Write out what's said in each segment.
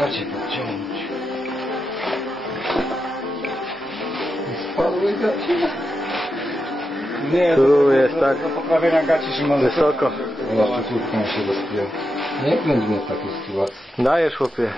gacie podciągnąć. Spadły gacie? Nie, Tu jest do, tak Do poprawienia gaci Szymon. Wysoko. Zobacz, kurtką się rozpiął. Nie kręć mnie w takiej sytuacji. Dajesz chłopie.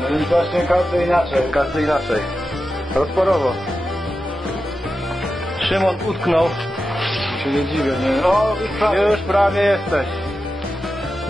No i właśnie każdy inaczej. Każdy inaczej. Rozporowo. Szymon utknął. Się nie dziwię, nie? O. Już prawie jesteś.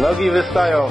Nogi wystają.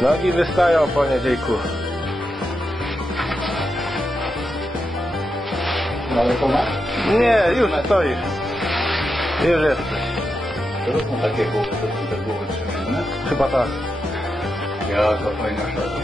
Nogi wystają po niedziejku. Daleko ma? Nie, już stoisz. Już jesteś. To są takie głowy, to są te głowy trzemienne. Chyba tak. Ja, to fajna szata.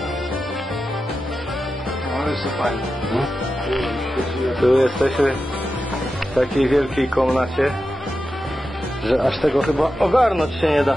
No, ale jest fajnie. Tu jesteśmy w takiej wielkiej komnacie, że aż tego chyba ogarnąć się nie da.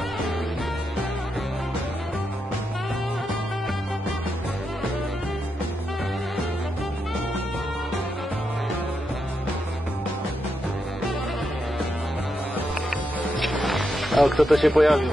A kto to się pojawił?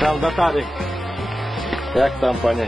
Sam datary. Jak tam panie?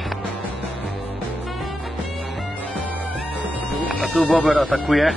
A tu Bober atakuje.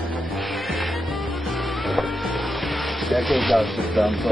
Jak jest dalszy tam, co?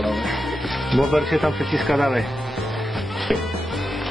Bober się tam przyciska dalej.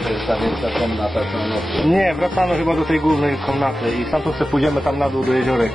To jest ta wielka komnata, co noc. Nie, wracamy chyba do tej głównej komnaty i stamtąd sobie pójdziemy tam na dół do jeziorek.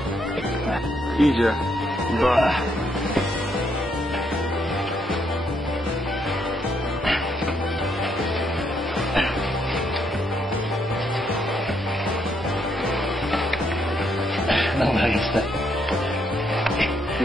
Idzie. Dwa. Dobra, jestem.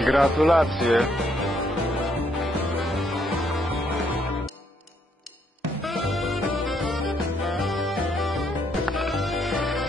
Gratulacje.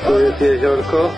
Tu jest jeziorko.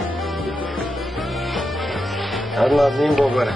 A nad nim bober.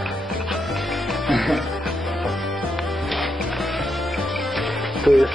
Tu jest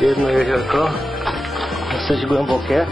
jedno jeziorko. Dosyć głębokie.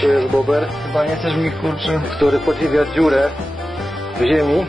Tu jest bober. Chyba nie chcesz mi kurczy. który podziwia dziurę w ziemi.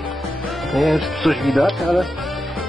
Nie wiem, czy coś widać, ale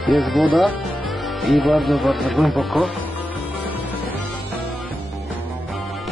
jest woda i bardzo, bardzo głęboko.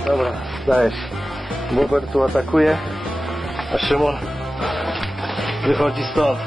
Dobra, zdajesz. Bober tu atakuje, a Szymon wychodzi stąd.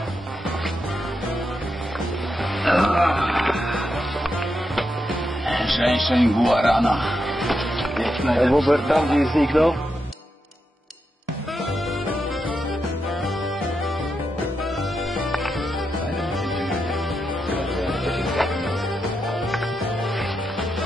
Żeńszeń guarana. Bober tam gdzieś zniknął.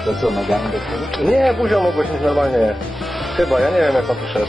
To co, nogami do przodu? Nie, buzią mogłeś mieć normalnie. Chyba, ja nie wiem jak tam tu szedł.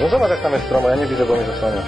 No zobacz jak tam jest stromo, ja nie widzę, bo mnie zasłaniasz.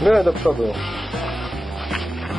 Byle do przodu.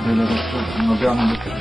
Byle do przodu, nogami do przodu.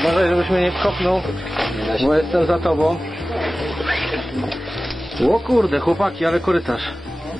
Uważaj, żebyś mnie nie kopnął, bo jestem za tobą. O kurde, chłopaki, ale korytarz.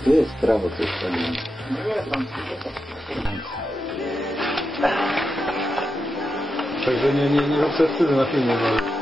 Tu jest prawo coś tam. Także nie, nie, nie rób sobie wstydu na filmie, bo...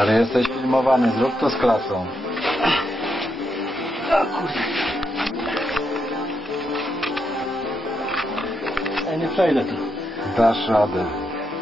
Ale jesteś filmowany, zrób to z klasą. Ja nie przejdę tu. Dasz radę,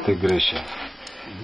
tygrysie.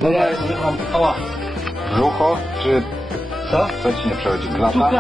No ja mam... Ała. Brzucho, czy Co? co ci nie przechodzi? Tu Klata?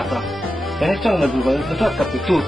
Ja nie wciągnę brzucha, to klatka tu, tu.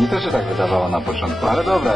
Mi też się tak wydawało na początku, ale dobra.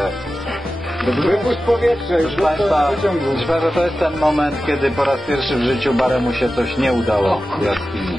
Wypuść powietrze, Proszę Państwa, proszę Państwa, to jest ten moment, kiedy po raz pierwszy w życiu Baremu się coś nie udało w jaskini.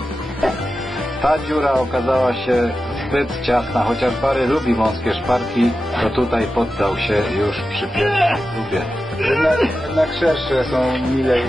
Ta dziura okazała się zbyt ciasna, chociaż Bary lubi wąskie szparki, to tutaj poddał się już przy pierwszej próbie. Jednak, jednak szersze są milej.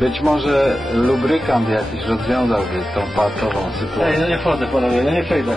Być może lubrykant jakiś rozwiązałby tą patową Ej, sytuację. no nie wchodzę ponownie, no nie przejdę.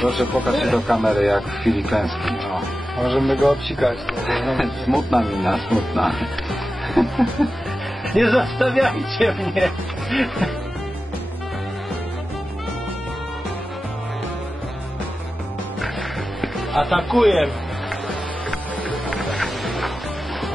Proszę pokaż się do kamery jak w chwili klęski. O. Możemy go obsikać. Smutna mina, smutna. Nie zostawiajcie mnie! Atakuję!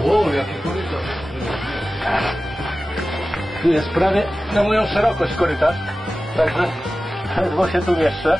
O, jakie Tu jest prawie na moją szerokość korytarz. Także ledwo się tu mieszczę.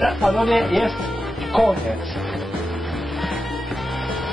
Tak, Panowie, jest koniec.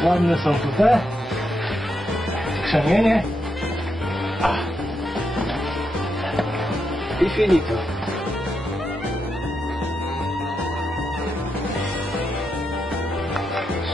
Ładne są tutaj. Krzemienie. I finito.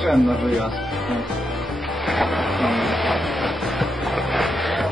Szedłem na wyjazd.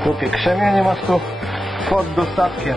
Chłopie, krzemienie masz tu pod dostatkiem.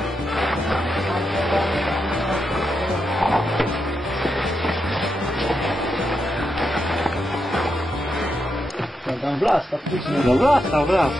No tam wlazł, faktycznie. No wraz, no wraz.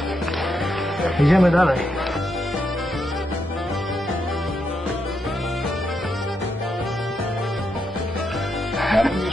Idziemy dalej.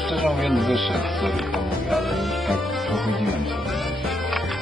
Szczerze mówiąc wyszedł, sorry pomówię, ale już tak pochodziłem sobie.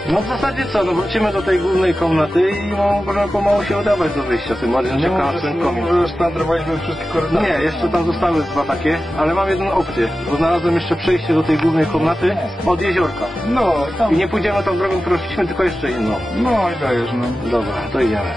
No w zasadzie co, no wrócimy do tej głównej komnaty i no, możemy pomału się udawać do wyjścia, tym bardziej, że czeka na ten komin. Może splądrowaliśmy wszystkie korytarze. Nie, jeszcze tam zostały dwa takie, ale mam jedną opcję, bo znalazłem jeszcze przejście do tej głównej komnaty od jeziorka. No, i tam... I nie pójdziemy tą drogą, którą szliśmy, tylko jeszcze inną. No i dajesz, no. Dobra, to idziemy.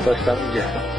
Ktoś tam idzie.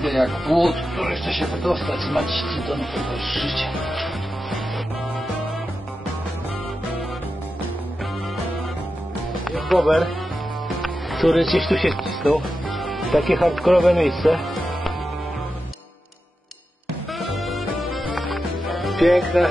Idę jak płot, który chce się wydostać z macicy do nowego życia. Jest bober, który gdzieś tu się wcisnął. Takie hardkorowe miejsce. Piękne,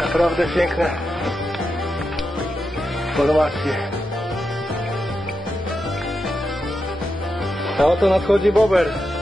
naprawdę piękne formacje. A oto nadchodzi bober.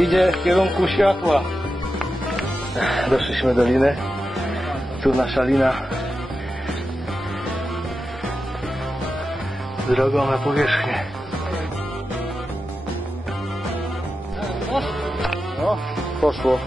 Idzie w kierunku światła. Doszliśmy do liny. Tu nasza lina drogą na powierzchnię. No, poszło.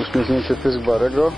Uśmiechnięty pysk Barego.